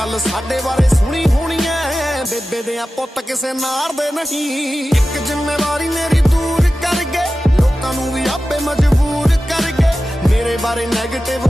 ਗੱਲ ਸਾਡੇ ਬਾਰੇ ਸੁਣੀ ਹੋਣੀ ਐ। ਬੇਬੇ ਦੇ ਆ ਪੁੱਤ ਕਿਸੇ ਨਾਰ ਦੇ ਨਹੀਂ। ਇੱਕ ਜ਼ਿੰਮੇਵਾਰੀ ਮੇਰੀ ਦੂਰ ਕਰ ਗਏ ਲੋਕਾਂ ਨੂੰ ਵੀ ਆਪੇ ਮਜਬੂਰ ਕਰ ਗਏ ਮੇਰੇ ਬਾਰੇ 네ਗੇਟਿਵ